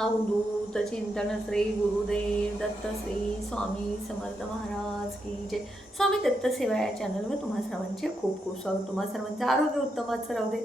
अवधूत चिंतन श्री गुरुदेव दत्त श्री स्वामी समर्थ महाराज की जय. स्वामी दत्त सेवा या चॅनलवर तुम्हा सर्वांचे खूप खूप स्वागत. तुम्हा सर्वांचं आरोग्य उत्तमच राहू दे.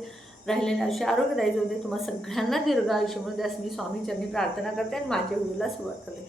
राहिलेलं आयुष्य आरोग्यदायी जाऊ दे. तुम्हा सगळ्यांना दीर्घ आयुष्य मिळू द्यास मी स्वामीचरणी प्रार्थना करते आणि माझ्या गुरुला सुरुवात करते.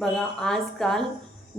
बघा आजकाल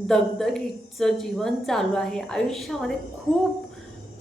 दगदगीचं जीवन चालू आहे. आयुष्यामध्ये खूप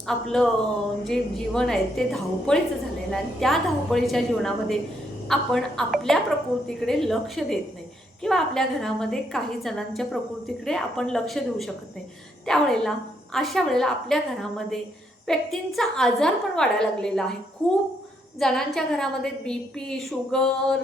आपलं जे जीवन आहे ते धावपळीचं झालेलं आहे. आणि त्या धावपळीच्या जीवनामध्ये आपण आपल्या प्रकृतीकडे लक्ष देत नाही. किंवा आपल्या घरामध्ये काही जणांच्या प्रकृतीकडे आपण लक्ष देऊ शकत नाही. त्यावेळेला अशा वेळेला आपल्या घरामध्ये व्यक्तींचा आजार पण वाढायला लागलेला आहे. खूप जणांच्या घरामध्ये बी पी शुगर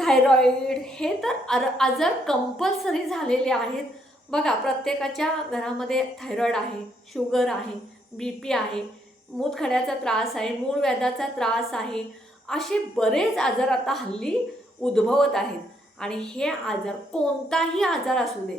थायरॉईड हे तर आर आजार कंपल्सरी झालेले आहेत. बघा प्रत्येकाच्या घरामध्ये थायरॉईड आहे शुगर आहे बी पी आहे. मूतखड्याचा त्रास आहे मूळ व्याधाचा त्रास आहे. असे बरेच आजार आता हल्ली उद्भवत आहेत. आणि हे आजार कोणताही आजार असू दे.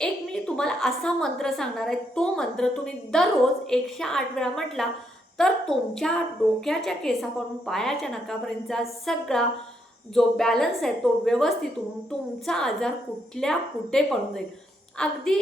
एक मी तुम्हाला असा मंत्र सांगणार आहे. तो मंत्र तुम्ही दररोज एकशे आठ वेळा म्हटला तर तुमच्या डोक्याच्या केसापासून पायाच्या नकापर्यंतचा सगळा जो बॅलन्स आहे तो व्यवस्थित होऊन तुमचा आजार कुठल्या कुठे पडून जाईल अगदी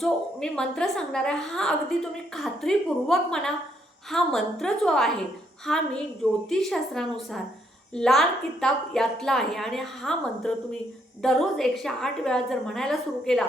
जो मी मंत्र सांगणार आहे हा अगदी तुम्ही खात्रीपूर्वक म्हणा. हा मंत्र जो आहे हा मी ज्योतिषशास्त्रानुसार लाल किताब यातला आहे आणि हा मंत्र तुम्ही दररोज एकशे आठ वेळा जर म्हणायला सुरू केला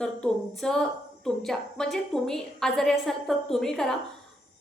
तर तुमचं तुमच्या म्हणजे तुम्ही आजारी असाल तर तुम्ही करा.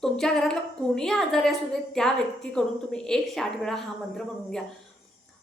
तुमच्या घरातला कोणी आजारी असू दे त्या व्यक्तीकडून तुम्ही एकशे आठ वेळा हा मंत्र म्हणून घ्या.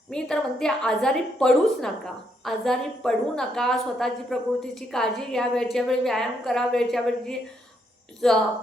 मी तर म्हणते आजारी पडूच नका. आजारी पडू नका. स्वतःची प्रकृतीची काळजी घ्या. वेळच्या वेळी व्यायाम करा. वेळच्या वेळी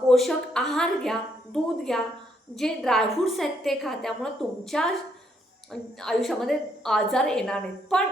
पोषक आहार घ्या दूध घ्या. जे ड्रायफ्रूट्स आहेत ते खा त्यामुळं तुमच्या आयुष्यामध्ये आजार येणार नाहीत. पण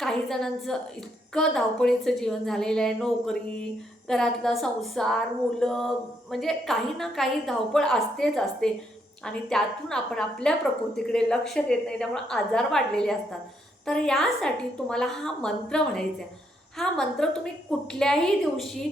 काही जणांचं इतकं धावपळीचं जीवन झालेलं आहे नोकरी घरातला संसार मुलं म्हणजे काही ना काही धावपळ असतेच असते. आणि त्यातून आपण आपल्या प्रकृतीकडे लक्ष देत नाही त्यामुळे आजार वाढलेले असतात. तर यासाठी तुम्हाला हा मंत्र म्हणायचा आहे. हा मंत्र तुम्ही कुठल्याही दिवशी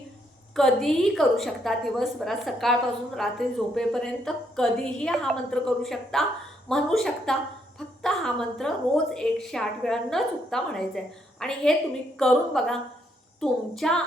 कधीही करू शकता दिवसभरात सकाळपासून रात्री झोपेपर्यंत कधीही हा मंत्र करू शकता म्हणू शकता. फक्त हा मंत्र रोज एकशे आठ वेळा न चुकता म्हणायचा आहे आणि हे तुम्ही करून बघा. तुमच्या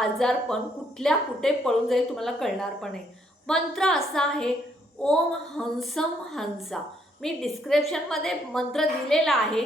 आजारपण कुठल्या कुठे पळून जाईल तुम्हाला कळणार पण नाही. मंत्र असा आहे ओम हंसम हंसा. मी डिस्क्रिप्शनमध्ये मंत्र दिलेला आहे.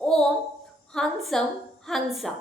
ओम हंसम हंसा.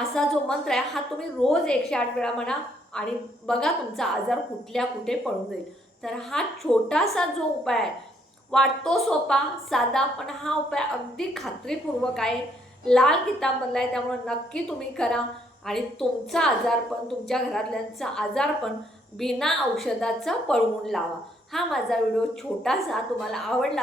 असा जो मंत्र आहे हा तुम्ही रोज एकशे आठ वेळा म्हणा आणि बघा तुमचा आजार कुठल्या कुठे पळून जाईल. तर हा छोटासा जो उपाय आहे वाटतो सोपा साधा पण हा उपाय अगदी खात्रीपूर्वक आहे. लाल किताबमधला आहे त्यामुळे नक्की तुम्ही करा. आणि तुमचा आजारपण तुमच्या घरातल्यांचा आजारपण बिना औषधाचं पळवून लावा. हा माझा व्हिडिओ छोटासा तुम्हाला आवडला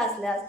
असल्यास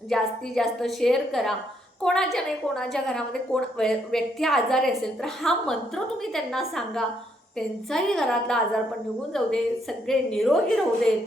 जास्तीत जास्त शेअर करा. कोणाच्या नाही कोणाच्या घरामध्ये कोण व्य- व्यक्ती आजारी असेल तर हा मंत्र तुम्ही त्यांना सांगा. त्यांचाही घरातला आजारपण निघून जाऊ दे सगळे निरोगी राहू दे.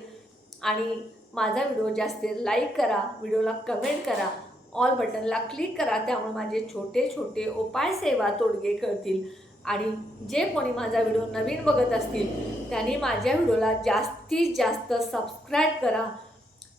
आणि माझा व्हिडिओ जास्त लाईक करा व्हिडिओला कमेंट करा ऑल बटनला क्लिक करा त्यामुळे माझे छोटे छोटे उपाय सेवा तोडगे कळतील आणि जे कोणी माझा व्हिडिओ नवीन बघत असतील त्यांनी माझ्या व्हिडिओला जास्तीत जास्त सबस्क्राईब करा.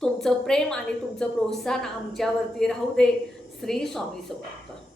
तुमचं प्रेम आणि तुमचं प्रोत्साहन आमच्यावरती राहू दे. श्री स्वामी समर्थ.